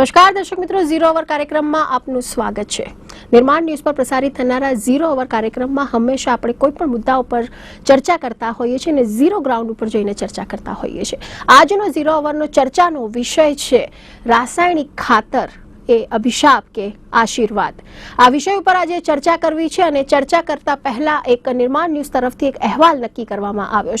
નમસ્કાર, દર્શક મિત્રો ઝીરો અવર કાર્યક્રમમાં આપનું સ્વાગત છે. નિર્માણ ન્યૂઝ પર પ્રસારિત થનારા ઝીરો અવર કાર્યક્રમમાં હંમેશા આપણે કોઈ પણ મુદ્દા ઉપર ચર્ચા કરતા હોઈએ છીએ અને ઝીરો ગ્રાઉન્ડ ઉપર જઈને ચર્ચા કરતા હોઈએ છીએ. આજનો ઝીરો અવરનો ચર્ચાનો વિષય છે રાસાયણિક ખાતર એ અભિશાપ કે આશીર્વાદ. આ વિષય ઉપર આજે ચર્ચા કરવી છે અને ચર્ચા કરતા પહેલા એક નિર્માણ ન્યૂઝ તરફથી એક અહેવાલ નક્કી કરવામાં આવ્યો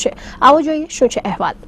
છે. આવો જોઈએ, શું છે અહેવાલ?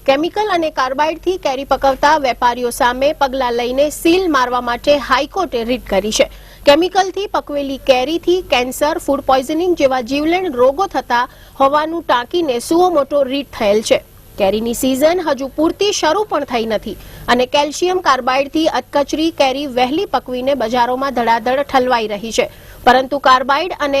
કેમિકલ અને કાર્બાઇડથી કેરી પકવતા વેપારીઓ સામે પગલાં લઈને સીલ મારવા માટે હાઈકોર્ટે રીટ કરી છે. કેમિકલથી પકવેલી કેરીથી કેન્સર, ફૂડ પોઈઝનિંગ જેવા જીવલેણ રોગો થતા હોવાનું ટાંકીને સુઓ મોટો રીટ થયેલ છે. કેરીની સિઝન હજુ પૂરતી શરૂ પણ થઈ નથી અને કેલ્શિયમ કાર્બાઇડથી અધકચરી કેરી વહેલી પકવીને બજારોમાં ધડાધડ ઠલવાઈ રહી છે. પરંતુ કાર્બાઇડ અને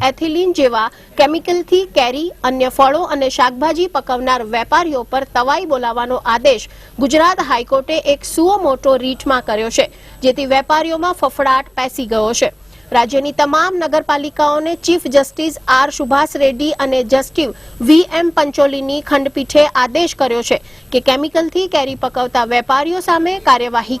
એથિલિન જેવા કેમિકલથી કેરી, અન્ય ફળો અને શાકભાજી પકવનાર વેપારીઓ પર તવાઈ બોલાવવાનો આદેશ ગુજરાત હાઈકોર્ટે એક સુઓ મોટો રીટમાં કર્યો છે, જેથી વેપારીઓમાં ફફડાટ પેસી ગયો છે. રાજ્યની તમામ નગરપાલિકાઓને chief justice R Subhash Reddy અને જસ્ટિસ વી એમ પંચોલીની ખંડપીઠે આદેશ કર્યો છે કે કેમિકલથી કેરી પકવતા વેપારીઓ સામે કાર્યવાહી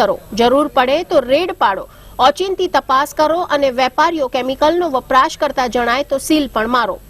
કરો. જરૂર પડે તો રેડ પાડો. ઓચિંતી તપાસ કરો અને વેપારીઓ કેમિકલનો વપરાશ કરતા જણાય તો સીલ પણ મારો.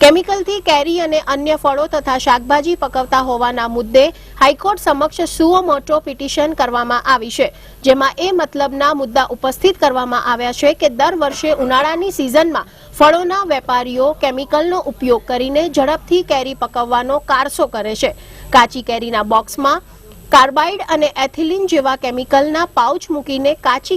કેમિકલથી કેરી અને અન્ય ફળો તથા શાકભાજી પકવતા હોવાના મુદ્દે હાઈકોર્ટ સમક્ષ સુઓ મોટો પિટિશન કરવામાં આવી છે, જેમાં એ મતલબના મુદ્દા ઉપસ્થિત કરવામાં આવ્યા છે કે દર વર્ષે ઉનાળાની સિઝનમાં ફળોના વેપારીઓ કેમિકલનો ઉપયોગ કરીને ઝડપથી કેરી પકવવાનો કારસો કરે છે. કાચી કેરીના બોક્સમાં કાર્બાઇડ અને એથિલિન જેવા કેમિકલના પાઉચ મૂકીને કાચી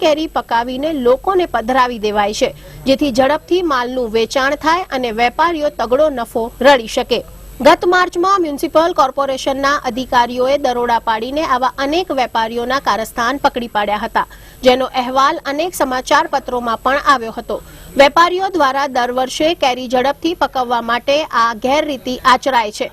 કેરી પકાવીને લોકોને પધરાવી દેવાય છે, જેથી ઝડપથી માલનું વેચાણ થાય અને વેપારીઓ તગડો નફો રળી શકે. ગત માર્ચમાં મ્યુનિસિપલ કોર્પોરેશનના અધિકારીઓએ દરોડા પાડીને આવા અનેક વેપારીઓના કારસ્થાન પકડી પાડ્યા હતા, જેનો અહેવાલ અનેક સમાચાર પત્રોમાં પણ આવ્યો હતો. વેપારીઓ દ્વારા દર વર્ષે કેરી ઝડપથી પકવવા માટે આ ગેરરીતિ આચરાય છે.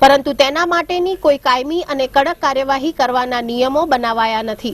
પરંતુ તેના માટેની કોઈ કાયમી અને કડક કાર્યવાહી કરવાના નિયમો બનાવાયા નથી.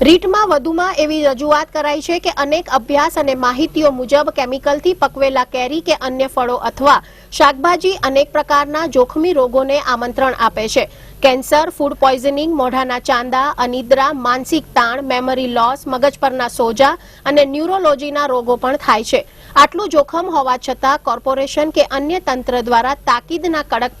રીટમાં વધુમાં એવી રજૂઆત કરાઈ છે કે અનેક અભ્યાસ અને માહિતીઓ મુજબ કેમિકલથી પકવેલા કેરી કે અન્ય ફળો અથવા શાકભાજી અનેક પ્રકારના જોખમી રોગોને આમંત્રણ આપે છે. કેન્સર, ફૂડ પોઈઝનિંગ, મોઢાના ચાંદા, અનિદ્રા, માનસિક તાણ, મેમરી લોસ, મગજ પરના સોજા અને ન્યુરોલોજીના રોગો પણ થાય છે. આટલું જોખમ હોવા છતાં કોર્પોરેશન કે અન્ય તંત્ર દ્વારા તાકીદના કડક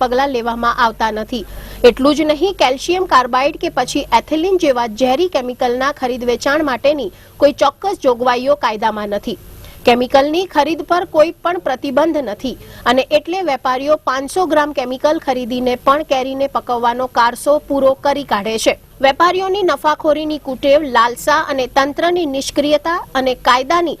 પગલાં લેવામાં આવતા નથી. એટલું જ નહીં, કેલ્શિયમ કાર્બાઇડ કે પછી એથેલિન જેવા ઝેરી કેમિકલના ખરીદ વેચાણ માટેની કોઈ ચોક્કસ જોગવાઈઓ કાયદામાં નથી. કેમિકલની ખરીદ પર કોઈ પણ પ્રતિબંધ નથી. અને એટલે વેપારીઓ પાંચસો ગ્રામ કેમિકલ ખરીદીને પણ કેરીને પકવવાનો કારસો પૂરો કરી કાઢે છે. વેપારીઓની નફાખોરીની કુટેવ, લાલસા અને તંત્રની નિષ્ક્રિયતા અને કાયદાની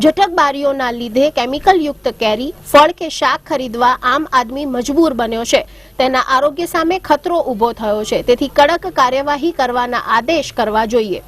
ઝટકબારીઓના લીધે કેમિકલયુક્ત કેરી, ફળ કે શાક ખરીદવા આમ આદમી મજબૂર બન્યો છે. તેના આરોગ્ય સામે ખતરો ઊભો થયો છે. તેથી કડક કાર્યવાહી કરવાના આદેશ કરવા જોઈએ.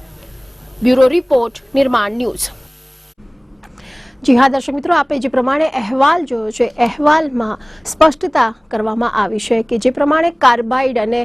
Bureau report, Nirman news. જી હા, દર્શક મિત્રો આપણે જે પ્રમાણે અહેવાલ જોયો છે, અહેવાલમાં સ્પષ્ટતા કરવામાં આવી છે કે જે પ્રમાણે કાર્બાઇડ અને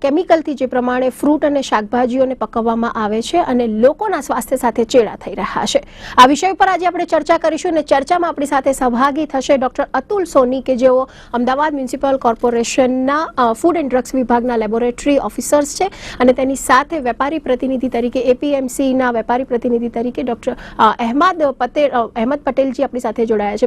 કેમિકલથી જે પ્રમાણે ફ્રૂટ અને શાકભાજીઓને પકવવામાં આવે છે અને લોકોના સ્વાસ્થ્ય સાથે ચેડા થઈ રહ્યા છે. આ વિષય પર આજે આપણે ચર્ચા કરીશું અને ચર્ચામાં આપણી સાથે સહભાગી થશે ડોક્ટર અતુલ સોની કે જેઓ અમદાવાદ મ્યુનિસિપલ કોર્પોરેશનના ફૂડ એન્ડ ડ્રગ્સ વિભાગના લેબોરેટરી ઓફિસર્સ છે અને તેની સાથે વેપારી પ્રતિનિધિ તરીકે, એપીએમસીના વેપારી પ્રતિનિધિ તરીકે ડોક્ટર અહેમદ પટેલ અહેમદ પટેલજી આપણી સાથે જોડાયા છે.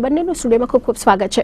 બંનેનું સ્ટુડિયોમાં ખૂબ ખૂબ સ્વાગત છે.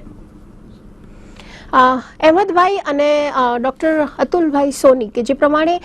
અહેમદભાઈ અને ડૉક્ટર અતુલભાઈ સોની કે જે પ્રમાણે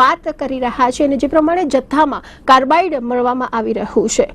વાત કરી રહ્યા છે અને જે પ્રમાણે જથ્થામાં કાર્બાઇડ મળવામાં આવી રહ્યું છે.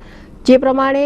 જે પ્રમાણે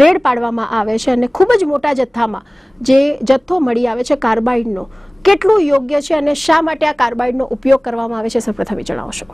રેડ પાડવામાં આવે છે અને ખૂબ જ મોટા જથ્થામાં જે જથ્થો મળી આવે છે કાર્બાઇડનો. કેટલું યોગ્ય છે અને શા માટે આ કાર્બાઇડનો ઉપયોગ કરવામાં આવે છે સૌપ્રથમ જણાવશો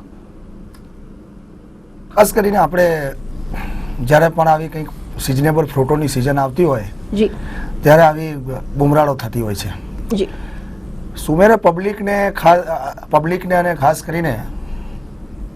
ખાસ કરીને આપણે જ્યારે પણ આવી કંઈક સિઝનેબલ ફ્રૂટોની સિઝન આવતી હોય ત્યારે આવી બુમરાળો થતી હોય છે. સુમેરે પબ્લિકને ખાસ પબ્લિકને અને ખાસ કરીને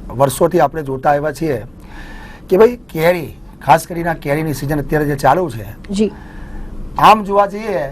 વર્ષોથી આપણે જોતા આવ્યા છીએ કે ભાઈ કેરી ખાસ કરીને આ કેરીની સિઝન અત્યારે જે ચાલુ છે આમ જોવા જઈએ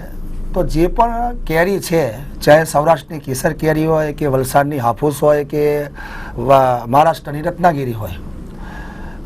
તો જે પણ કેરી છે ચાહે સૌરાષ્ટ્રની કેસર કેરી હોય કે વલસાડની હાફૂસ હોય કે મહારાષ્ટ્રની રત્નાગીરી હોય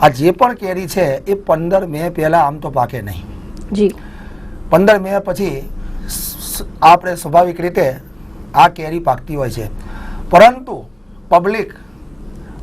આ જે પણ કેરી છે એ પંદર મે પહેલાં આમ તો પાકે નહીં. જી. પંદર મે પછી આપણે સ્વાભાવિક રીતે આ કેરી પાકતી હોય છે. પરંતુ પબ્લિક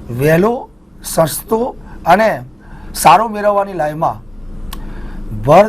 વહેલું સસ્તું અને સારું મેળવવાની લાઈનમાં ભર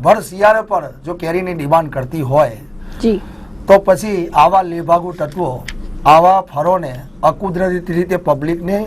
ભર શિયાળે પણ જો કેરીની ડિમાન્ડ કરતી હોય જી. તો પછી આવા લેભાગુ તત્વો આવા ફળોને અકુદરતી રીતે પબ્લિકને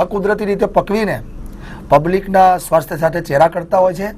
અકુદરતી રીતે પકવીને પબ્લિકના સ્વાસ્થ્ય સાથે ચેરા કરતા હોય છે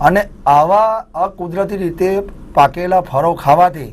અને આવા અકુદરતી રીતે પાકેલા ફળો ખાવાથી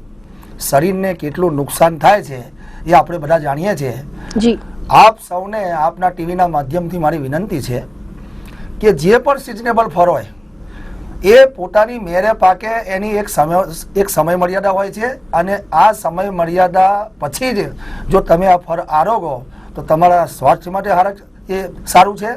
શરીરને કેટલું નુકસાન થાય છે એ આપણે બધા જાણીએ છીએ. જી. આપ સૌને આપના ટીવીના માધ્યમથી મારી વિનંતી છે કે જે પણ સિઝનેબલ ફળ હોય એ પોતાની મેરે પાકે એની એક સમય એક સમય મર્યાદા હોય છે અને આ સમય મર્યાદા પછી જ જો તમે આ ફળ આરોગો તો તમારા સ્વાસ્થ્ય માટે હારક એ સારું છે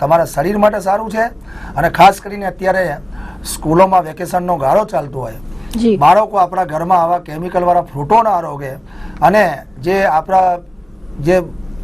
તમારા શરીર માટે સારું છે અને ખાસ કરીને અત્યારે સ્કૂલોમાં વેકેશનનો ગાળો ચાલતો હોય. બાળકો આપણા ઘરમાં આવા કેમિકલવાળા ફ્રૂટો ના આરોગે અને જે આપણા જે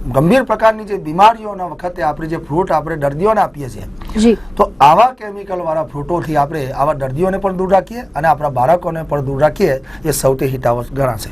ગંભીર પ્રકારની જે બીમારીઓના વખતે આપણે જે ફ્રૂટ આપણે દર્દીઓને આપીએ છીએ તો આવા કેમિકલવાળા ફ્રૂટોથી આપણે આવા દર્દીઓને પણ દૂર રાખીએ અને આપણા બાળકોને પણ દૂર રાખીએ એ સૌથી હિતાવહ ગણાશે.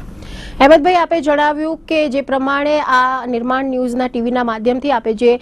હેમંતભાઈ, આપે જણાવ્યું કે જે પ્રમાણે આ નિર્માણ ન્યૂઝના ટીવીના માધ્યમથી આપે જે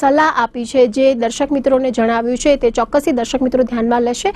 સલાહ આપી છે, જે દર્શક મિત્રોને જણાવ્યું છે, તે ચોક્કસથી દર્શક મિત્રો ધ્યાનમાં લેશે.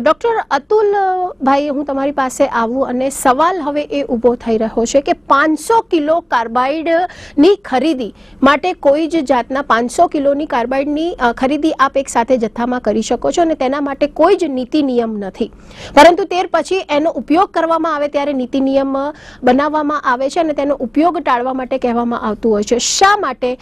ડૉક્ટર અતુલભાઈ, હું તમારી પાસે આવું અને સવાલ હવે એ ઊભો થઈ રહ્યો છે કે પાંચસો કિલો કાર્બાઇડની ખરીદી માટે કોઈ જ જાતના પાંચસો કિલોની કાર્બાઇડની ખરીદી આપ એક સાથે જથ્થામાં કરી શકો છો અને તેના માટે કોઈ જ નીતિ નિયમ નથી. પરંતુ તેર પછી એનો ઉપયોગ કરવામાં આવે ત્યારે નીતિ નિયમ બનાવવામાં આવે છે અને તેનો ઉપયોગ ટાળવા માટે કહેવામાં આવતું હોય છે. શા માટે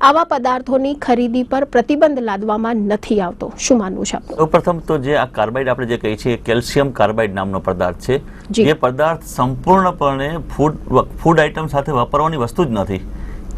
આવા પદાર્થોની ખરીદી પર પ્રતિબંધ લાદવામાં નથી આવતો? શું માનવું છે આપનું? પ્રથમ તો જે આ કાર્બાઇડ આપણે જે કહીએ છીએ કેલ્શિયમ કાર્બાઇડ નામનો પદાર્થ છે. જે. એ પદાર્થ સંપૂર્ણપણે ફૂડ ફૂડ આઇટમ સાથે વાપરવાની વસ્તુ જ નથી.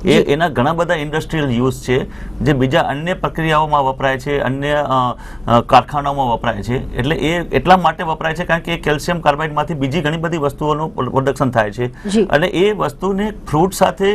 એ એના ઘણા બધા ઇન્ડસ્ટ્રીયલ યુઝ છે જે બીજા અન્ય પ્રક્રિયાઓમાં વપરાય છે અન્ય કારખાનાઓમાં વપરાય છે. એટલે એ એટલા માટે વપરાય છે કારણ કે કેલ્શિયમ કાર્બાઇડમાંથી બીજી ઘણી બધી વસ્તુઓનું પ્રોડક્શન થાય છે. અને એ વસ્તુને ફ્રૂટ સાથે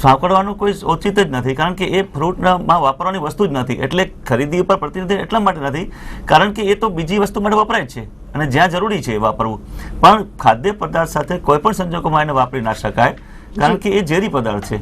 સાંકળવાનું કોઈ ઓચિત જ નથી કારણ કે એ ફ્રૂટમાં વાપરવાની વસ્તુ જ નથી. એટલે ખરીદી ઉપર પ્રતિનિધિ એટલા માટે નથી કારણ કે એ તો બીજી વસ્તુ માટે વપરાય છે અને જ્યાં જરૂરી છે એ વાપરવું. પણ ખાદ્ય પદાર્થ સાથે કોઈ પણ સંજોગોમાં એને વાપરી ના શકાય. કારણ કે એ ઝેરી પદાર્થ છે.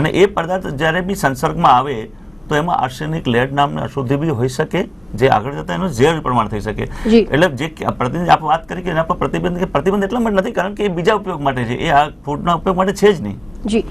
અને એ પદાર્થ જ્યારે બી સંસર્ગમાં આવે તો એમાં આર્સેનિક લેડ નામની અશુદ્ધિ બી હોઈ શકે જે આગળ જતા એનું ઝેર પ્રમાણ થઈ શકે. એટલે જે પ્રતિબંધ પ્રતિનિધિ આપણે વાત કરી કે એના પર પ્રતિબંધ કે પ્રતિબંધ એટલા માટે નથી કારણ કે એ બીજા ઉપયોગ માટે છે. એ આ ફૂડના ઉપયોગ માટે છે જ નહીં. જી.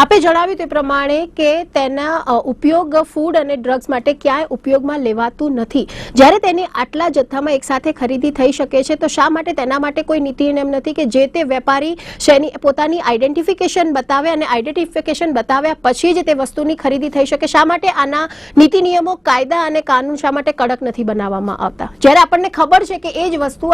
આપે જણાવ્યું તે પ્રમાણે કે તેના ઉપયોગ ફૂડ અને ડ્રગ્સ માટે ક્યાંય ઉપયોગમાં લેવાતું નથી. જ્યારે તેની આટલા જથ્થામાં એકસાથે ખરીદી થઈ શકે છે, તો શા માટે તેના માટે કોઈ નીતિ નિયમ નથી કે જે તે વેપારી શેની, પોતાની આઈડેન્ટિફિકેશન બતાવે અને આઈડેન્ટિફિકેશન બતાવ્યા પછી જ તે વસ્તુની ખરીદી થઈ શકે? શા માટે આના નીતિ નિયમો કાયદા અને કાનૂન શા માટે કડક નથી બનાવવામાં આવતા? જ્યારે આપણને ખબર છે કે એ જ વસ્તુ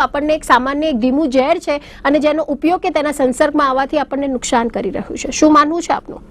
આપણને એક સામાન્ય એક ધીમું ઝેર છે અને જેનો ઉપયોગ કે તેના સંસર્ગમાં આવવાથી આપણને નુકસાન કરી રહ્યું છે. શું માનવું છે આપનું?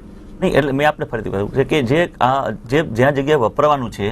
નહીં એટલે મેં આપને ફરીથી કહ્યું છે કે જે આ જે જ્યાં જગ્યાએ વપરાવાનું છે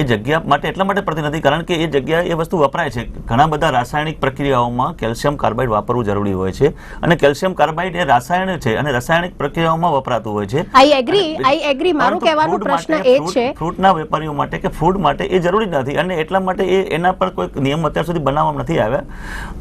એ જગ્યા માટે એટલા માટે પડતી નથી કારણ કે એ જગ્યા એ વસ્તુ વપરાય છે. ઘણા બધા રાસાયણિક પ્રક્રિયાઓમાં કેલ્શિયમ કાર્બાઇડ વાપરવું જરૂરી હોય છે અને કેલ્શિયમ કાર્બાઇડ એ રાસાયણ છે અને રાસાયણિક પ્રક્રિયાઓમાં વપરાતું હોય છે. આઈ એગ્રી આઈ એગ્રી મારો કહેવાનો પ્રશ્ન એ છે ફ્રૂટના વેપારીઓ માટે કે ફૂડ માટે એ જરૂરી નથી અને એટલા માટે એ એના પર કોઈ નિયમ અત્યાર સુધી બનાવવામાં નથી આવ્યા.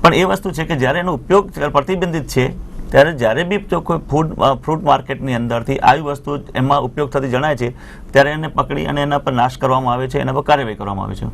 પણ એ વસ્તુ છે કે જ્યારે એનો ઉપયોગ પ્રતિબંધિત છે ત્યારે જ્યારે બી જો કોઈ ફૂડ ફ્રૂટ માર્કેટની અંદરથી આવી વસ્તુ એમાં ઉપયોગ થતી જણાય છે, ત્યારે એને પકડી અને એના પર નાશ કરવામાં આવે છે, એના પર કાર્યવાહી કરવામાં આવે છે.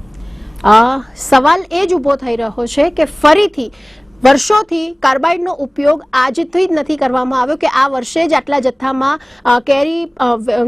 સવાલ એ જ ઊભો થઈ રહ્યો છે કે ફરીથી વર્ષોથી કાર્બાઇડનો ઉપયોગ આજથી જ નથી કરવામાં આવ્યો કે આ વર્ષે જ આટલા જથ્થામાં કેરી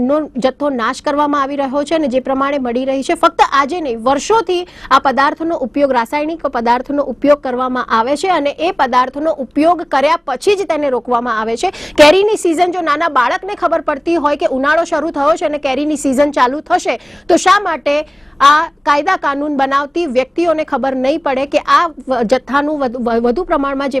નો જથ્થો નાશ કરવામાં આવી રહ્યો છે અને જે પ્રમાણે મળી રહી છે. ફક્ત આજે નહીં, વર્ષોથી આ પદાર્થનો ઉપયોગ, રાસાયણિક પદાર્થનો ઉપયોગ કરવામાં આવે છે અને એ પદાર્થનો ઉપયોગ કર્યા પછી જ તેને રોકવામાં આવે છે. કેરીની સિઝન જો નાના બાળકને ખબર પડતી હોય કે ઉનાળો શરૂ થયો છે અને કેરીની સિઝન ચાલુ થશે, તો શા માટે આ કાયદા કાનૂન બનાવતી વ્યક્તિઓને ખબર નહીં પડે કે આ જથ્થાનું વધુ પ્રમાણમાં જે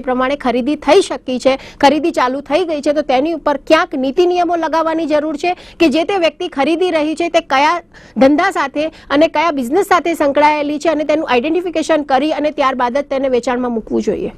પ્રમાણે ખરીદી થઈ શકી છે, ખરીદી ચાલુ થઈ ગઈ છે, તો તેની ઉપર ક્યાંક નીતિ નિયમો લગાવવાની જરૂર છે કે જે તે વ્યક્તિ ખરીદી રહી છે તે કયા ધંધા સાથે અને કયા બિઝનેસ સાથે સંકળાયેલી છે અને તેનું આઈડેન્ટિફિકેશન કરી અને ત્યારબાદ જ તેને વેચાણમાં મૂકવું જોઈએ?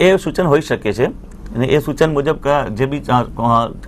એ સૂચન હોઈ શકે છે. અને એ સૂચન મુજબ જે બી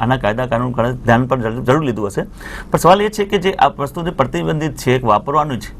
આના કાયદા કાનૂન ધ્યાન પર જરૂર લીધું હશે. પણ સવાલ એ છે કે જે આ વસ્તુ જે પ્રતિબંધિત છે વાપરવાનું છે.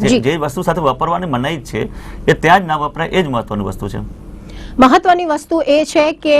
જે જે વસ્તુ સાથે વાપરવાની મનાઈ જ છે એ ત્યાં જ ના વપરાય એ જ મહત્વની વસ્તુ છે. મહત્વની વસ્તુ એ છે કે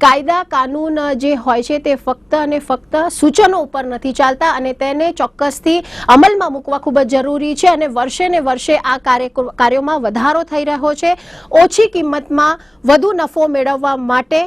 કાયદા કાનૂન જે હોય છે તે ફક્ત અને ફક્ત સૂચનો ઉપર નથી ચાલતા અને તેને ચોક્કસથી અમલમાં મૂકવા ખૂબ જ જરૂરી છે અને વર્ષે ને વર્ષે આ કાર્ય કાર્યોમાં વધારો થઈ રહ્યો છે. ઓછી કિંમતમાં વધુ નફો મેળવવા માટે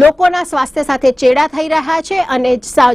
લોકોના સ્વાસ્થ્ય સાથે ચેડા થઈ રહ્યા છે અને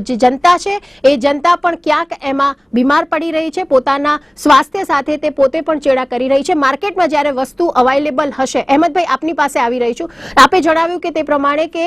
જે જનતા છે, એ જનતા પણ ક્યાંક એમાં બીમાર પડી રહી છે. પોતાના સ્વાસ્થ્ય સાથે તે પોતે પણ ચેડા કરી રહી છે. માર્કેટમાં જ્યારે વસ્તુ અવાઇલેબલ હશે, અહેમદભાઈ આપની પાસે આવી રહી છું. આપે જણાવ્યું કે તે પ્રમાણે કે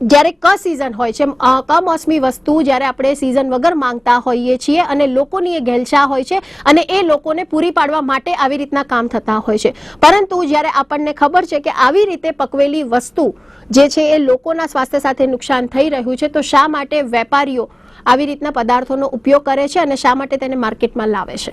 જ્યારે ક સિઝન હોય છે કમોસમી વસ્તુ જ્યારે આપણે સિઝન વગર માંગતા હોઈએ છીએ અને લોકોની એ ઘેલછા હોય છે અને એ લોકોને પૂરી પાડવા માટે આવી રીતના કામ થતા હોય છે. પરંતુ જ્યારે આપણને ખબર છે કે આવી રીતે પકવેલી વસ્તુ જે છે એ લોકોના સ્વાસ્થ્ય સાથે નુકસાન થઈ રહ્યું છે તો શા માટે વેપારીઓ આવી રીતના પદાર્થોનો ઉપયોગ કરે છે અને શા માટે તેને માર્કેટમાં લાવે છે?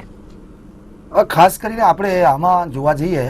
ખાસ કરીને આપણે આમાં જોવા જઈએ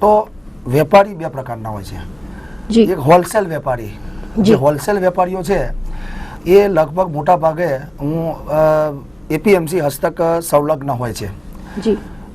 તો વેપારી બે પ્રકારના હોય છે. એક હોલસેલ વેપારી જી. હોલસેલ વેપારીઓ છે એ લગભગ મોટા ભાગે હું એપીએમસી હસ્તક સંલગ્ન હોય છે.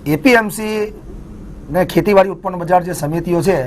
એપીએમસી ને ખેતીવાડી ઉત્પન્ન બજાર જે સમિતિઓ છે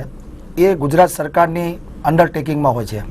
એ ગુજરાત સરકારની અંડરટેકિંગમાં હોય છે.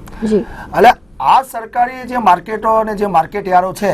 એટલે આ સરકારી જે માર્કેટો અને જે માર્કેટ યારો છે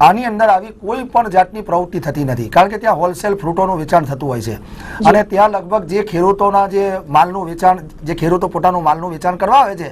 આની અંદર આવી કોઈ પણ જાતની પ્રવૃત્તિ થતી નથી. કારણ કે ત્યાં હોલસેલ ફ્રૂટોનું વેચાણ થતું હોય છે. અને ત્યાં લગભગ જે ખેડૂતોના જે માલનું વેચાણ જે ખેડૂતો પોતાનું માલનું વેચાણ કરવા આવે છે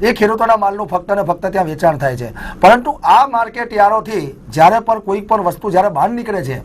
એ ખેડૂતોના માલનું ફક્ત ને ફક્ત ત્યાં વેચાણ થાય છે. પરંતુ આ માર્કેટ યારોથી જ્યારે પણ કોઈ પણ વસ્તુ જ્યારે બહાર નીકળે છે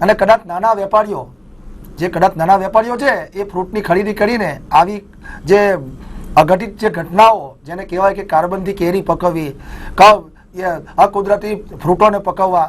અને કદાચ નાના વેપારીઓ જે કદાચ નાના વેપારીઓ છે એ ફ્રૂટની ખરીદી કરીને આવી જે અઘટિત જે ઘટનાઓ જેને કહેવાય કે કાર્બનથી કેરી પકવવી કવ એ અકુદરતી ફ્રૂટોને પકવવા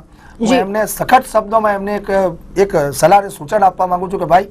એમને સખત શબ્દોમાં એમને એક એક સલાહ સૂચન આપવા માંગુ છું કે ભાઈ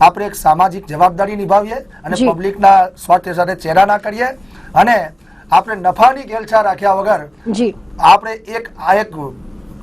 આપણે એક સામાજિક જવાબદારી નિભાવીએ અને. પબ્લિકના સ્વાસ્થ્ય સાથે ચહેરા ના કરીએ અને આપણે નફાની ગેલછા રાખ્યા વગર આપણે એક આ એક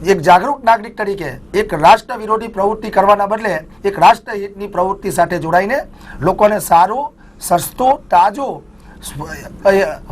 એક જાગૃત નાગરિક તરીકે એક રાષ્ટ્ર વિરોધી પ્રવૃત્તિ કરવાના બદલે એક રાષ્ટ્ર હિતની પ્રવૃત્તિ સાથે જોડાઈને લોકોને સારું સસ્તું તાજું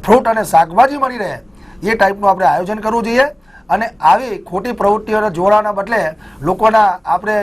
ફ્રૂટ અને શાકભાજી મળી રહે એ ટાઈપનું આપણે આયોજન કરવું જોઈએ અને આવી ખોટી પ્રવૃત્તિઓને જોડાવાના બદલે લોકોના આપણે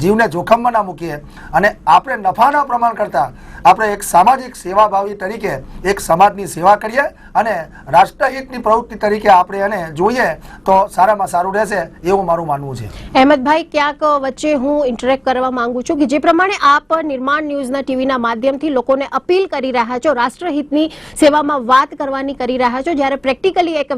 જીવને જોખમમાં ના મૂકીએ. અને આપણે નફાના પ્રમાણ કરતાં આપણે એક સામાજિક સેવાભાવી તરીકે એક સમાજની સેવા કરીએ અને રાષ્ટ્રહિતની પ્રવૃત્તિ તરીકે આપણે એને જોઈએ તો સારામાં સારું રહેશે એવું મારું માનવું છે. અહેમદભાઈ, ક્યાંક વચ્ચે હું ઇન્ટરેક્ટ કરવા માંગુ છું કે જે પ્રમાણે આપ નિર્માણ ન્યૂઝના ટીવીના માધ્યમથી લોકોને અપીલ કરી રહ્યા છો, રાષ્ટ્રહિતની સેવામાં વાત કરવાની કરી રહ્યા છો, જ્યારે પ્રેક્ટિકલી એક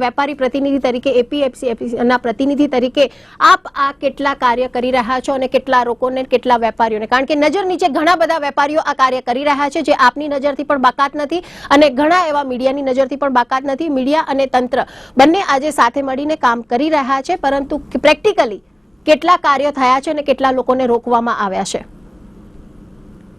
વેપારી પ્રતિનિધિ તરીકે એપીએફસી ના પ્રતિનિધિ તરીકે આપ આ કેટલા કાર્ય કરી રહ્યા છો અને કેટલા લોકોને, કેટલા વેપારીઓને? કારણ કે નજર નીચે ઘણા બધા વેપારીઓ આ કાર્ય કરી રહ્યા છે, જે આપની નજરથી પણ બાકાત નથી અને ઘણા એવા મીડિયાની નજરથી પણ બાકાત નથી. મીડિયા અને તંત્ર બંને આજે સાથે મળીને કામ કરી રહ્યા છે, પરંતુ પ્રેક્ટિકલી કેટલા કાર્યો થયા છે અને કેટલા લોકોને રોકવામાં આવ્યા છે?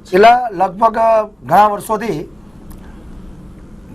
છેલ્લા લગભગ ઘણા વર્ષોથી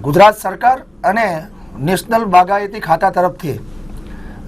ગુજરાત સરકાર અને નેશનલ બાગાયતી ખાતા તરફથી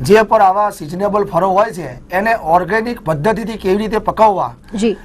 જે પર આવા સિઝનેબલ ફળો હોય છે એને ઓર્ગેનિક પદ્ધતિથી કેવી રીતે પકવવા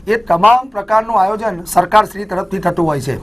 એ તમામ પ્રકારનું આયોજન સરકાર શ્રી તરફથી થતું હોય છે.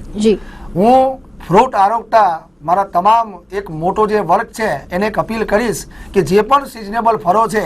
હું ફ્રૂટ આરોગતા મારા તમામ એક મોટો જે વર્ગ છે એને એક અપીલ કરીશ કે જે પણ સિઝનેબલ ફળો છે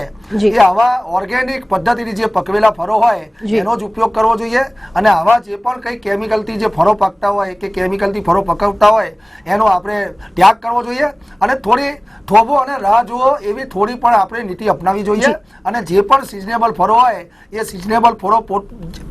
એ આવા ઓર્ગેનિક પદ્ધતિથી જે પકવેલા ફરો હોય એનો જ ઉપયોગ કરવો જોઈએ અને આવા જે પણ કંઈ કેમિકલથી જે ફળો પાકતા હોય કે કેમિકલથી ફળો પકવતા હોય એનો આપણે ત્યાગ કરવો જોઈએ અને થોડી થોભો અને રાહ જુઓ એવી થોડી પણ આપણે નીતિ અપનાવી જોઈએ અને જે પણ સિઝનેબલ ફળો હોય એ સિઝનેબલ ફળો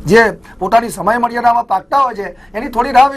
જે પોતાની સમય મર્યાદામાં પાકતા હોય છે એની થોડી રાહ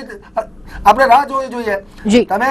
આપણે રાહ જોવી જોઈએ. તમે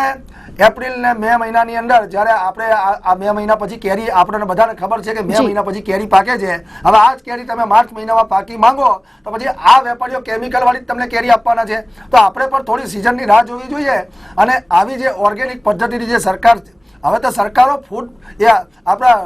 એપ્રિલ ને મે મહિનાની અંદર જ્યારે આપણે આ મે મહિના પછી કેરી આપણને બધાને ખબર છે કે મે મહિના પછી કેરી પાકે છે. હવે આ જ કેરી તમે માર્ચ મહિનામાં પાકી માંગો તો પછી આ વેપારીઓ કેમિકલ વાળી તમને કેરી આપવાના છે. તો આપણે પણ થોડી સિઝનની રાહ જોવી જોઈએ અને આવી જે ઓર્ગેનિક પદ્ધતિની જે સરકાર હવે તો સરકારો ફૂડ એ આપણા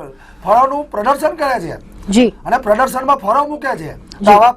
ફળોનું પ્રદર્શન કરે છે. જી. અને પ્રદર્શનમાં ફળો મૂકે છે. તો આવા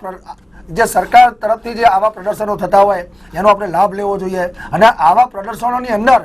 જે સરકાર તરફથી જે આવા પ્રદર્શનો થતા હોય, એનો આપણે લાભ લેવો જોઈએ. અને આવા પ્રદર્શનોની અંદર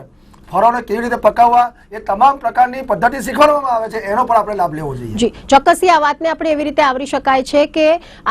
ફળોને કેવી રીતે પકાવવા, એ તમામ પ્રકારની પદ્ધતિ શીખવાડવામાં આવે છે, એનો પણ આપણે લાભ લેવો જોઈએ. જી, ચોક્કસથી આ વાતને આપણે એવી રીતે આવરી શકાય છે કે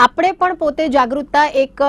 આપણે પણ પોતે જાગૃતતા એક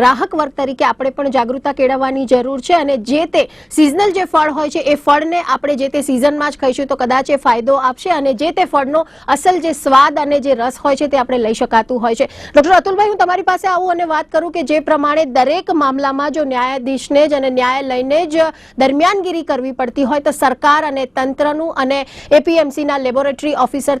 ગ્રાહક વર્ગ તરીકે આપણે પણ જાગૃતતા કેળવવાની જરૂર છે અને જે તે સિઝનલ જે ફળ હોય છે, એ ફળને આપણે જે તે સિઝનમાં જ ખાઈશું તો કદાચ એ ફાયદો આપશે અને જે તે ફળનો અસલ જે સ્વાદ અને જે રસ હોય છે તે આપણે લઈ શકાતું હોય છે. ડોક્ટર અતુલભાઈ, હું તમારી પાસે આવું અને વાત કરું કે જે પ્રમાણે દરેક મામલામાં જો ન્યાયાધીશને જ અને ન્યાયાલયને જ દરમિયાનગીરી કરવી કરવી પડતી હોય તો સરકાર અને તંત્રનું અને એપીએમસીના લેબોરેટરી ઓફિસર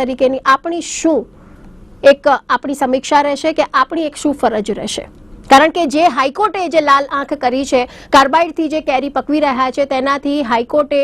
તરીકેની આપણી શું એક આપણી સમીક્ષા રહેશે કે આપણી એક શું ફરજ રહેશે? કારણ કે જે હાઈકોર્ટે જે લાલ આંખ કરી છે, કાર્બાઇડથી જે કેરી પકવી રહ્યા છે, તેનાથી હાઈકોર્ટે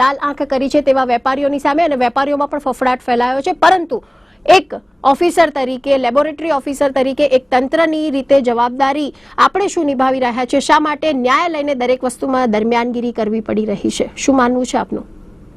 લાલ આંખ કરી છે તેવા વેપારીઓની સામે અને વેપારીઓમાં પણ ફફડાટ ફેલાયો છે. પરંતુ એક ઓફિસર તરીકે લેબોરેટરી ઓફિસર તરીકે એક તંત્રની રીતે જવાબદારી આપણે શું નિભાવી રહ્યા છે? શા માટે ન્યાય લઈને દરેક વસ્તુમાં દરમિયાનગીરી કરવી પડી રહી છે? શું માનવું છે આપનું?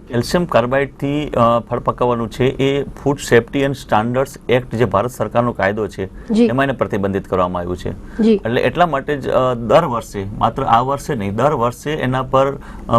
કેલ્શિયમ કાર્બાઇડથી ફળ પકાવવાનું છે એ food safety and standards act જે ભારત સરકારનો કાયદો છે એમાં એને પ્રતિબંધિત કરવામાં આવ્યું છે. એટલે એટલા માટે જ દર વર્ષે માત્ર આ વર્ષે નહીં દર વર્ષે એના પર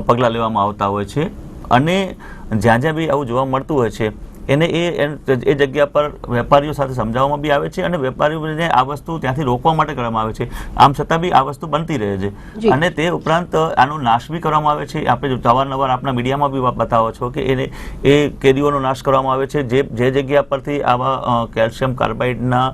પગલાં લેવામાં આવતા હોય છે. અને જ્યાં જ્યાં બી આવું જોવા મળતું હોય છે એને એ એ જગ્યા પર વેપારીઓ સાથે સમજાવવામાં બી આવે છે અને વેપારીઓને આ વસ્તુ ત્યાંથી રોકવા માટે કરવામાં આવે છે. આમ છતાં બી આ વસ્તુ બનતી રહે છે. અને તે ઉપરાંત આનો નાશ બી કરવામાં આવે છે. આપણે અવારનવાર આપણા મીડિયામાં બી બતાવો છો કે એને એ કેરીઓનો નાશ કરવામાં આવે છે. જે જે જગ્યા પરથી આવા કેલ્શિયમ કાર્બાઇડના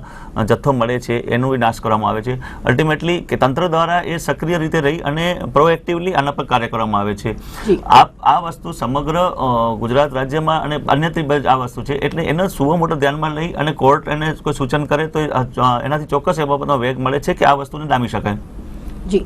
જથ્થો મળે છે એનો બી નાશ કરવામાં આવે છે. અલ્ટિમેટલી કે તંત્ર દ્વારા એ સક્રિય રીતે રહી અને પ્રોએક્ટિવલી આના પર કાર્ય કરવામાં આવે છે. આ આ વસ્તુ સમગ્ર ગુજરાત રાજ્યમાં અને અન્ય આ વસ્તુ છે. એટલે એનો સુવો મોટો ધ્યાનમાં લઈ અને કોર્ટ એને કોઈ સૂચન કરે તો એનાથી ચોક્કસ એ બાબતનો વેગ મળે છે કે આ વસ્તુને ડામી શકાય. જી.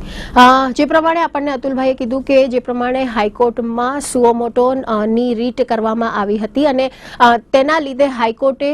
જે પ્રમાણે આપણને અતુલભાઈએ કીધું કે જે પ્રમાણે હાઈકોર્ટમાં સુઓમોટોની રીટ કરવામાં આવી હતી અને તેના લીધે હાઈકોર્ટે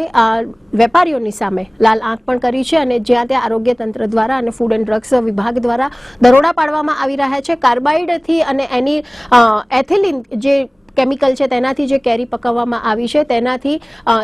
વેપારીઓની સામે લાલ આંખ પણ કરી છે અને જ્યાં ત્યાં આરોગ્ય તંત્ર દ્વારા અને ફૂડ એન્ડ ડ્રગ્સ વિભાગ દ્વારા દરોડા પાડવામાં આવી રહ્યા છે. કાર્બાઇડથી અને એની એથિલિન જે કેમિકલ છે તેનાથી જે કેરી પકવવામાં આવી છે, તેનાથી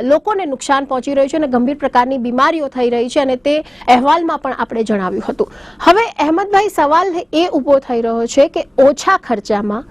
લોકોને નુકસાન પહોંચી રહ્યું છે અને ગંભીર પ્રકારની બીમારીઓ થઈ રહી છે અને તે અહેવાલમાં પણ આપણે જણાવ્યું હતું. હવે અહેમદભાઈ, સવાલ એ ઊભો થઈ રહ્યો છે કે ઓછા ખર્ચામાં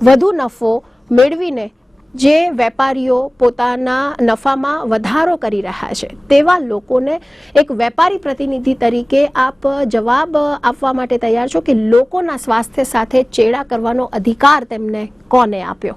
વધુ નફો મેળવીને જે વેપારીઓ પોતાના નફામાં વધારો કરી રહ્યા છે, તેવા લોકોને એક વેપારી પ્રતિનિધિ તરીકે આપ જવાબ આપવા માટે તૈયાર છો કે લોકોના સ્વાસ્થ્ય સાથે ચેડા કરવાનો અધિકાર તેમને કોને આપ્યો?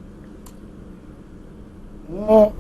હું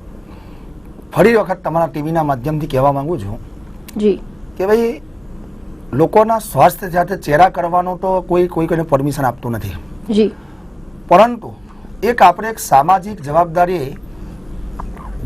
ફરી વખત તમારા ટીવીના માધ્યમથી કહેવા માંગુ છું જી. કે ભાઈ લોકોના સ્વાસ્થ્ય સાથે ચેરા કરવાનો તો કોઈ કોઈ કોઈને પરમિશન આપતું નથી. જી. પરંતુ એક આપણે એક સામાજિક જવાબદારી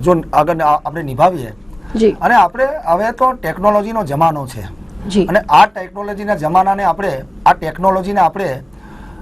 જો આગળ આપણે નિભાવીએ જી. અને આપણે હવે તો ટેકનોલોજીનો જમાનો છે. જી. અને આ ટેકનોલોજીના જમાનાને આપણે આ ટેકનોલોજીને આપણે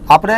આપણે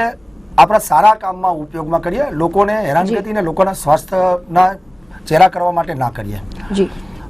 આપણા સારા કામમાં ઉપયોગમાં કરીએ લોકોને હેરાનગતિ ને લોકોના સ્વાસ્થ્યના ચેરા કરવા માટે ના કરીએ.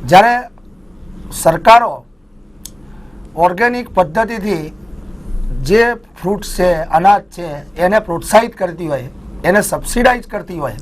જ્યારે સરકારો ઓર્ગેનિક પદ્ધતિથી જે ફ્રૂટ છે અનાજ છે એને પ્રોત્સાહિત કરતી હોય એને સબસિડાઇઝ કરતી હોય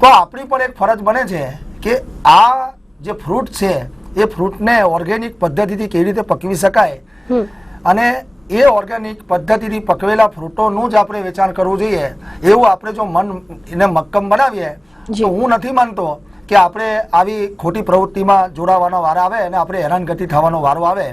તો આપણી પણ એક ફરજ બને છે કે આ જે ફ્રૂટ છે એ ફ્રૂટને ઓર્ગેનિક પદ્ધતિથી કેવી રીતે પકવી શકાય અને એ ઓર્ગેનિક પદ્ધતિથી પકવેલા ફ્રૂટોનું જ આપણે વેચાણ કરવું જોઈએ. એવું આપણે જો મન એને મક્કમ બનાવીએ તો હું નથી માનતો કે આપણે આવી ખોટી પ્રવૃત્તિમાં જોડાવાનો વારો આવે અને આપણે હેરાનગતિ થવાનો વારો આવે.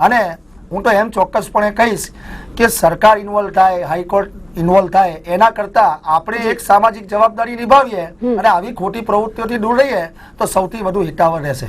અને હું તો એમ ચોક્કસપણે કહીશ કે સરકાર ઇન્વોલ્વ થાય હાઈકોર્ટ ઇન્વોલ્વ થાય એના કરતા આપણે એક સામાજિક જવાબદારી નિભાવીએ અને આવી ખોટી પ્રવૃત્તિઓથી દૂર રહીએ તો સૌથી વધુ હિતાવહ રહેશે.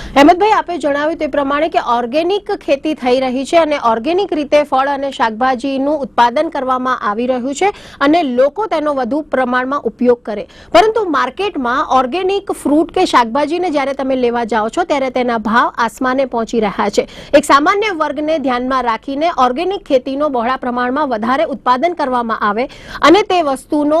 હેમંતભાઈ, આપે જણાવ્યું તે પ્રમાણે કે ઓર્ગેનિક ખેતી થઈ રહી છે અને ઓર્ગેનિક રીતે ફળ અને શાકભાજીનું ઉત્પાદન કરવામાં આવી રહ્યું છે અને લોકો તેનો વધુ પ્રમાણમાં ઉપયોગ કરે. પરંતુ માર્કેટમાં ઓર્ગેનિક ફ્રૂટ કે શાકભાજીને જ્યારે તમે લેવા જાઓ છો, ત્યારે તેના ભાવ આસમાને પહોંચી રહ્યા છે. એક સામાન્ય વર્ગને ધ્યાનમાં રાખીને ઓર્ગેનિક ખેતીનો બહોળા પ્રમાણમાં વધારે ઉત્પાદન કરવામાં આવે અને તે વસ્તુનો,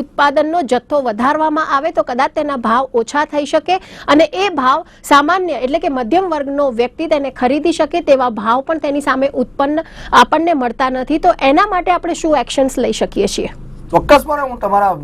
ઉત્પાદનનો જથ્થો વધારવામાં આવે તો કદાચ તેના ભાવ ઓછા થઈ શકે અને એ ભાવ સામાન્ય એટલે કે મધ્યમ વર્ગનો વ્યક્તિ તેને ખરીદી શકે તેવા ભાવ પણ તેની સામે ઉત્પન્ન આપણને મળતા નથી. તો એના માટે આપણે શું એક્શન્સ લઈ શકીએ છીએ? ચોક્કસપણે હું તમારા,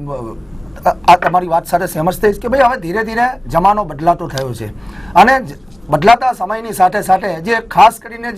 આ તમારી વાત સાથે સહેમત થઈશ કે ભાઈ હવે ધીરે ધીરે જમાનો બદલાતો થયો છે. અને બદલાતા સમયની સાથે સાથે જે ખાસ કરીને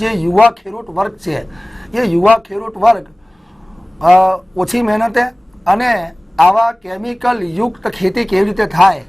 જે યુવા ખેડૂત વર્ગ છે, એ યુવા ખેડૂત વર્ગ ઓછી મહેનતે અને આવા કેમિકલ યુક્ત ખેતી કેવી રીતે થાય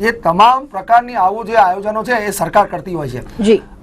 એ તમામ પ્રકારની આવું જે આયોજનો છે એ સરકાર કરતી હોય છે.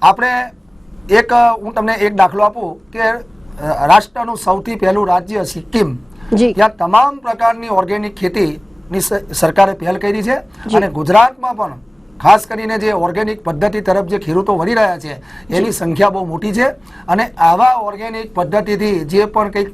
આપણે એક હું તમને એક દાખલો આપું કે રાષ્ટ્રનું સૌથી પહેલું રાજ્ય સિક્કિમ. ત્યાં તમામ પ્રકારની ઓર્ગેનિક ખેતીની સરકારે પહેલ કરી છે. અને ગુજરાતમાં પણ ખાસ કરીને જે ઓર્ગેનિક પદ્ધતિ તરફ જે ખેડૂતો વળી રહ્યા છે એની સંખ્યા બહુ મોટી છે. અને આવા ઓર્ગેનિક પદ્ધતિથી જે પણ કંઈક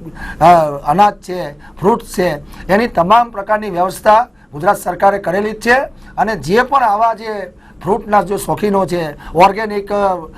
અનાજ છે ફ્રૂટ છે એની તમામ પ્રકારની વ્યવસ્થા ગુજરાત સરકારે કરેલી જ છે અને જે પણ આવા જે ફ્રૂટના જે શોખીનો છે ઓર્ગેનિક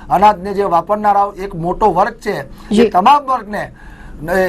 અનાજને જે વાપરનારા એક મોટો વર્ગ છે. એ તમામ વર્ગને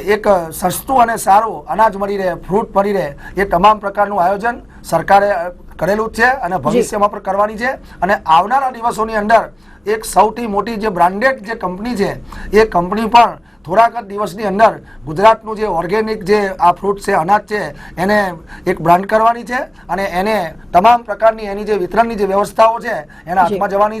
એક સસ્તું અને સારું અનાજ મળી રહે ફ્રૂટ મળી રહે એ તમામ પ્રકારનું આયોજન સરકારે કરેલું જ છે અને ભવિષ્યમાં પણ કરવાની છે અને આવનારા દિવસોની અંદર એક સૌથી મોટી જે બ્રાન્ડેડ જે કંપની છે એ કંપની પણ થોડાક જ દિવસની અંદર ગુજરાતનું જે ઓર્ગેનિક જે આ ફ્રૂટ છે અનાજ છે એને એક બ્રાન્ડ કરવાની છે અને એને તમામ પ્રકારની એની જે વિતરણની જે વ્યવસ્થાઓ છે એના હાથમાં જવાની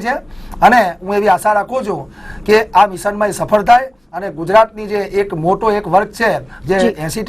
છે. અને હું એવી આશા રાખું છું કે આ મિશનમાં એ સફળ થાય અને ગુજરાતની જે એક મોટો એક વર્ગ છે જે જી. એસી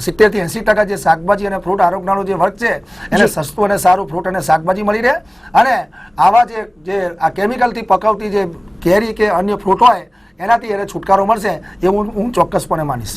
સિત્તેરથી એસી ટકા જે શાકભાજી અને ફ્રૂટ આરોગ્યનો જે વર્ગ છે એને સસ્તું અને સારું ફ્રૂટ અને શાકભાજી મળી રહે. અને આવા જે જે આ કેમિકલથી પકવતી જે કેરી કે અન્ય ફ્રૂટ હોય એનાથી એને છુટકારો મળશે એવું હું ચોક્કસપણે માનીશ.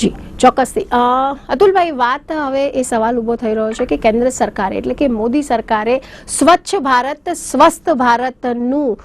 જી, ચોક્કસથી. અતુલભાઈ, વાત હવે એ સવાલ ઊભો થઈ રહ્યો છે કે કેન્દ્ર સરકારે, એટલે કે મોદી સરકારે સ્વચ્છ ભારત, સ્વસ્થ ભારતનું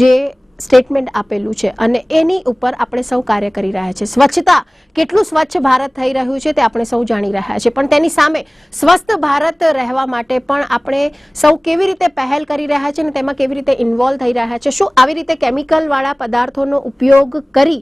જે સ્ટેટમેન્ટ આપેલું છે અને એની ઉપર આપણે સૌ કાર્ય કરી રહ્યા છે સ્વચ્છતા કેટલું સ્વચ્છ ભારત થઈ રહ્યું છે તે આપણે સૌ જાણી રહ્યા છે પણ તેની સામે સ્વસ્થ ભારત રહેવા માટે પણ આપણે સૌ કેવી રીતે પહેલ કરી રહ્યા છે અને તેમાં કેવી રીતે ઇન્વોલ્વ થઈ રહ્યા છે શું આવી રીતે કેમિકલવાળા પદાર્થોનો ઉપયોગ કરી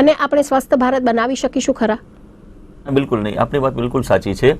અને આપણે સ્વસ્થ ભારત બનાવી શકીશું ખરા? બિલકુલ નહીં. આપણી વાત બિલકુલ સાચી છે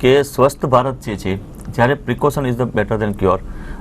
કે સ્વસ્થ ભારત જે છે, જ્યારે precaution is the better than cure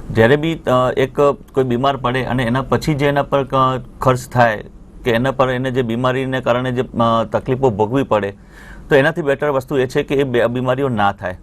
જ્યારે બી એક કોઈ બીમાર પડે અને એના પછી જે એના પર ખર્ચ થાય કે એના પર એને જે બીમારીને કારણે જે તકલીફો ભોગવી પડે તો એનાથી બેટર વસ્તુ એ છે કે એ બે- બીમારીઓ ના થાય.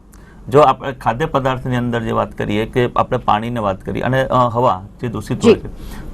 જો આપણે ખાદ્ય પદાર્થની અંદર જે વાત કરીએ કે આપણે પાણીને વાત કરીએ અને હવા જે દૂષિત હોય છે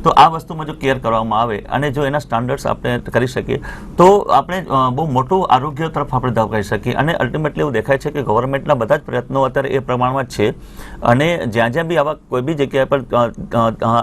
તો આ વસ્તુમાં જો કેર કરવામાં આવે અને જો એના સ્ટાન્ડર્ડ્સ આપણે કરી શકીએ તો આપણે બહુ મોટું આરોગ્ય તરફ આપણે ધપાઈ શકીએ. અને અલ્ટિમેટલી એવું દેખાય છે કે ગવર્મેન્ટના બધા જ પ્રયત્નો અત્યારે એ પ્રમાણમાં છે. અને જ્યાં જ્યાં બી આવા કોઈ બી જગ્યા પર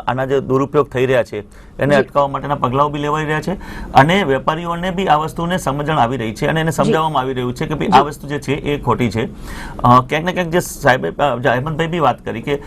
આના જે દુરુપયોગ થઈ રહ્યા છે એને અટકાવવા માટેના પગલાઓ બી લેવાઈ રહ્યા છે. અને વેપારીઓને બી આ વસ્તુને સમજણ આવી રહી છે અને એને સમજાવવામાં આવી રહ્યું છે કે ભાઈ આ વસ્તુ જે છે એ ખોટી છે. ક્યાંક ને ક્યાંક જે સાહેબે અહેમદભાઈ બી વાત કરી કે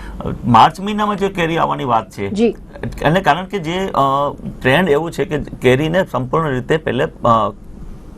માર્ચ મહિનામાં જે કેરી આવવાની વાત છે જી. અને કારણ કે જે ટ્રેન્ડ એવું છે કે કેરીને સંપૂર્ણ રીતે પહેલે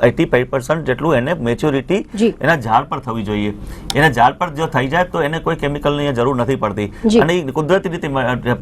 એટી ફાઈવ પર્સન્ટ જેટલું એને મેચ્યોરિટી એના ઝાડ પર થવી જોઈએ. એના ઝાડ પર જો થઈ જાય તો એને કોઈ કેમિકલની જરૂર નથી પડતી. અને એ કુદરતી રીતે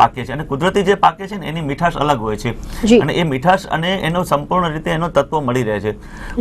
પાકે છે. અને કુદરતી જે પાકે છે ને એની મીઠાશ અલગ હોય છે. અને એ મીઠાશ અને એનો સંપૂર્ણ રીતે એનો તત્વ મળી રહે છે.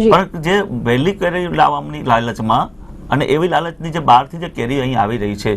પણ જે વહેલી કેરી લાવવાની લાલચમાં અને એવી લાલચની જે બહારથી જે કેરી અહીં આવી રહી છે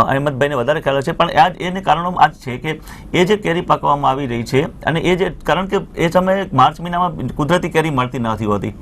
અહેમદભાઈને વધારે ખ્યાલ છે પણ આ એને કારણો આ જ છે કે એ જે કેરી પાકવામાં આવી રહી છે અને એ જે કારણ કે એ સમયે માર્ચ મહિનામાં કુદરતી કેરી મળતી નથી હોતી.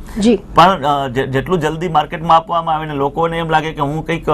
પણ જેટલું જલ્દી માર્કેટમાં આપવામાં આવે ને લોકોને એમ લાગે કે હું કંઈક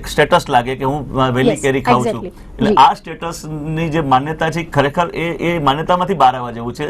એક સ્ટેટસ લાગે કે હું વહેલી કેરી ખાઉં છું. એટલે. આ સ્ટેટસની જે માન્યતા છે ખરેખર એ એ માન્યતામાંથી બહાર આવવા જેવું છે.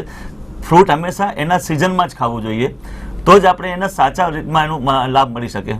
ફ્રૂટ હંમેશા એના સિઝનમાં જ ખાવું જોઈએ. તો જ આપણે એના સાચા રીતમાં એનો લાભ મળી શકે.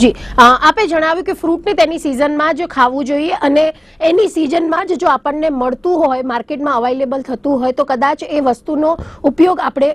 જી આપે જણાવ્યું કે ફ્રૂટને તેની સિઝનમાં જ ખાવું જોઈએ અને એની સિઝનમાં જ જો આપણને મળતું હોય, માર્કેટમાં અવેલેબલ થતું હોય, તો કદાચ એ વસ્તુનો ઉપયોગ આપણે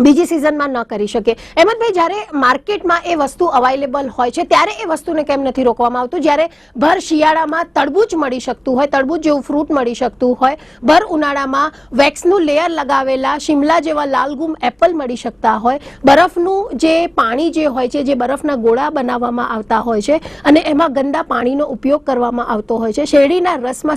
બીજી સિઝનમાં ન કરી શકે. અહેમદભાઈ જ્યારે માર્કેટમાં એ વસ્તુ અવાઇલેબલ હોય છે, ત્યારે એ વસ્તુને કેમ નથી રોકવામાં આવતું? જ્યારે ભર શિયાળામાં તડબૂચ મળી શકતું હોય, તડબૂચ જેવું ફ્રૂટ મળી શકતું હોય, ભર ઉનાળામાં વેક્સનું લેયર લગાવેલા શિમલા જેવા લાલગુમ એપલ મળી શકતા હોય, બરફનું જે પાણી જે હોય છે, જે બરફના ગોળા બનાવવામાં આવતા હોય છે, અને એમાં ગંદા પાણીનો ઉપયોગ કરવામાં આવતો હોય છે, શેરડીના રસમાં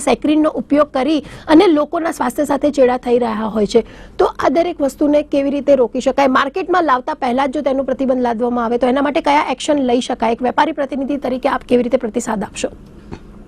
સેક્રીનનો ઉપયોગ કરી અને લોકોના સ્વાસ્થ્ય સાથે ચેડા થઈ રહ્યા હોય છે. તો આ દરેક વસ્તુને કેવી રીતે રોકી શકાય. માર્કેટમાં લાવતા પહેલા જ જો તેનો પ્રતિબંધ લાદવામાં આવે તો એના માટે કયા એક્શન લઈ શકાય? એક વેપારી પ્રતિનિધિ તરીકે આપ કેવી રીતે પ્રતિસાદ આપશો?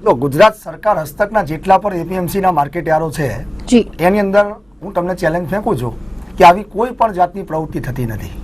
તો ગુજરાત સરકાર હસ્તકના જેટલા પણ એપીએમસીના માર્કેટ યાર્ડો છે જી. એની અંદર હું તમને ચેલેન્જ ફેંકું છું કે આવી કોઈ પણ જાતની પ્રવૃત્તિ થતી નથી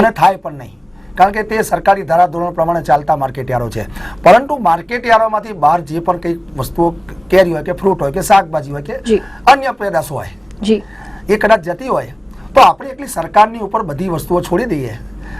અને થાય પણ નહીં. કારણ કે તે સરકારી ધારાધોરણ પ્રમાણે ચાલતા માર્કેટ યાર્ડો છે. પરંતુ માર્કેટ યારોમાંથી બહાર જે પણ કંઈક વસ્તુઓ કેરી હોય કે ફ્રૂટ હોય કે શાકભાજી હોય કે. અન્ય પેદાશો હોય જી. એ કદાચ જતી હોય તો આપણે એટલી સરકારની ઉપર બધી વસ્તુઓ છોડી દઈએ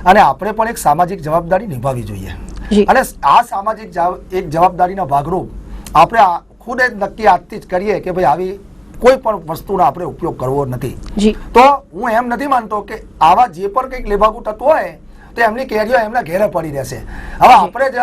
અને આપણે પણ એક સામાજિક જવાબદારી નિભાવવી જોઈએ. અને આ સામાજિક એક જવાબદારીના ભાગરૂપ આપણે ખુદ જ નક્કી આજથી જ કરીએ કે ભાઈ આવી કોઈ પણ વસ્તુનો આપણે ઉપયોગ કરવો નથી. તો હું એમ નથી માનતો કે આવા જે પણ કંઈક લેભાગુ તત્વો હોય તો એમની કેરીઓ એમના ઘેરે પડી રહેશે. હવે આપણે જ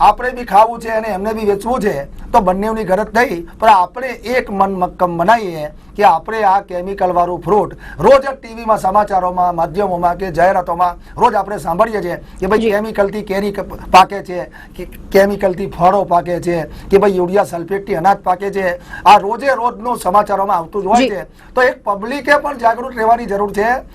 આપણે બી ખાવું છે અને એમને બી વેચવું છે તો બંનેની ગરજ નહીં પણ આપણે એક મન મક્કમ બનાવીએ કે આપણે આ કેમિકલ વાળું ફ્રૂટ રોજ ટીવીમાં સમાચારોમાં માધ્યમોમાં કે જાહેરાતોમાં રોજ આપણે સાંભળીએ છીએ કે ભાઈ કેમિકલથી કેરી પાકે છે કે કેમિકલથી ફળો પાકે છે કે ભાઈ યુરિયા સલ્ફેટથી અનાજ પાકે છે. આ રોજે રોજનું સમાચારોમાં આવતું જ હોય છે. તો એક પબ્લિકે પણ જાગૃત રહેવાની જરૂર છે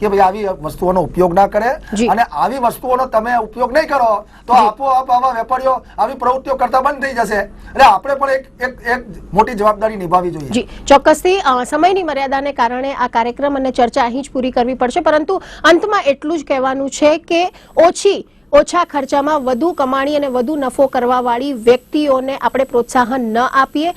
કે ભાઈ આવી વસ્તુઓનો ઉપયોગ ના કરે અને આવી વસ્તુઓનો તમે ઉપયોગ નહીં કરો તો. આપોઆપ આવા વેપારીઓ આવી પ્રવૃત્તિઓ કરતા બંધ થઈ જશે. એટલે આપણે પણ એક એક એક મોટી જવાબદારી નિભાવવી જોઈએ. જી. ચોક્કસથી સમયની મર્યાદાને કારણે આ કાર્યક્રમ અને ચર્ચા અહીં જ પૂરી કરવી પડશે પરંતુ અંતમાં એટલું જ કહેવાનું છે કે ઓછી ઓછા ખર્ચામાં વધુ કમાણી અને વધુ નફો કરવાવાળી વ્યક્તિઓને આપણે પ્રોત્સાહન ન આપીએ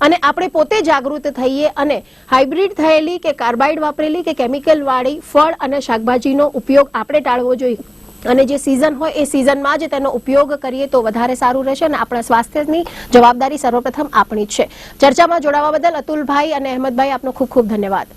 અને આપણે પોતે જાગૃત થઈએ અને હાઇબ્રિડ થયેલી કે કાર્બાઇડ વાપરેલી કે કેમિકલ વાળી ફળ અને શાકભાજીનો ઉપયોગ આપણે ટાળવો જોઈએ. અને જે સિઝન હોય એ સિઝનમાં જ તેનો ઉપયોગ કરીએ તો વધારે સારું રહેશે અને આપણા સ્વાસ્થ્યની જવાબદારી સર્વપ્રથમ આપણી જ છે. ચર્ચામાં જોડાવા બદલ અતુલભાઈ અને અહેમદભાઈ આપનો ખૂબ ખૂબ ધન્યવાદ.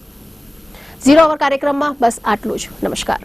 ઝીરો અવર કાર્યક્રમમાં બસ આટલું જ. નમસ્કાર.